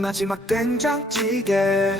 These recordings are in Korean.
마지막 된장찌개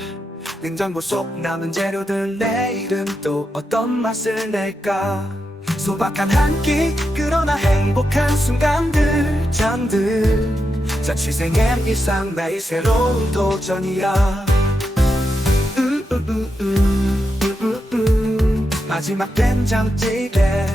냉장고 속 남은 재료들 내일은 또 어떤 맛을 낼까 소박한 한 끼 그러나 행복한 순간들 잠들 자취생의 일상 매일 새로운 도전이야 음, 음, 음, 음, 음, 음, 음. 마지막 된장찌개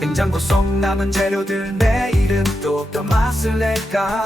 냉장고 속 남은 재료들 내일은 또 어떤 맛을 낼까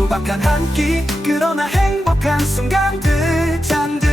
소박한 한 끼. 그러나 행복한 순간들 잔들.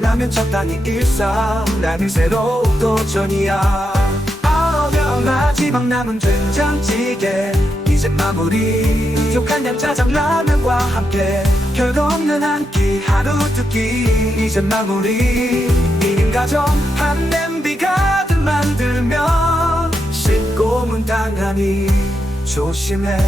라면 적당히 일상. 나는 새로운 도전이야. 아며 마지막 남은 된장찌개. 이제 마무리. 부족한 양짜장 라면과 함께. 별거 없는 한 끼 하루 두 끼 이제 마무리. 1인 가정 한 냄비 가득 만들면 씻고 문 닦아니 조심해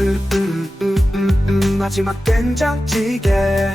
음, 음, 음, 음, 음, 마지막 된장찌개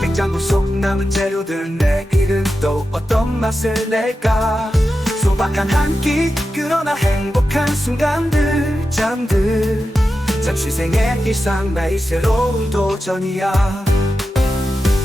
냉장고 속 남은 재료들 내일은 또 어떤 맛을 낼까 소박한 한 끼 그러나 행복한 순간들 잠들 자취생의 일상 매일 새로운 도전이야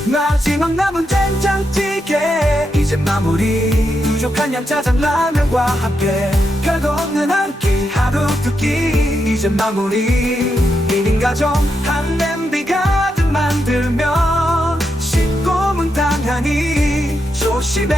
마지막 남은 된장찌개. 이제 마무리. 부족한 양짜장 라면과 함께. 별거 없는 한 끼 하루 두끼. 이제 마무리. 1인 가정 한 냄비 가득 만들면 씻고 문 닦아니 조심해.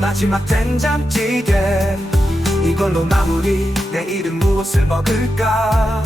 마지막 된장찌개. 이걸로 마무리. 내일은 무엇을 먹을까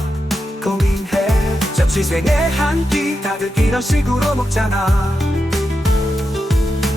접시생의 한 끼 다들 이런 식으로 먹잖아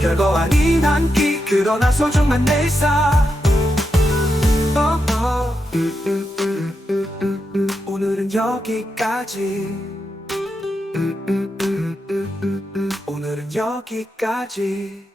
별거 아닌 한 끼 그러나 소중한 내 일상 어, 어. 오늘은 여기까지. 오늘은 여기까지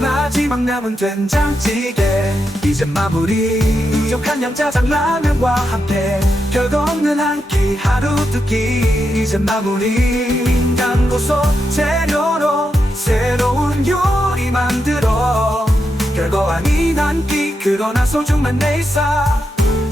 마지막 남은 된장찌개. 이제 마무리. 부족한 양짜장 라면과 함께 별거 없는 한 끼 하루 두끼. 이제 마무리. 인간 고소 재료로 새로운 요리 만들어. 별거 아닌 한 끼 그러나 소중한 내 일상 음,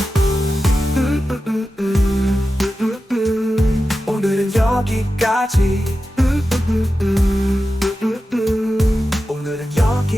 음, 음, 음, 음, 음, 음. 오늘은 여기까지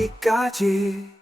여기까지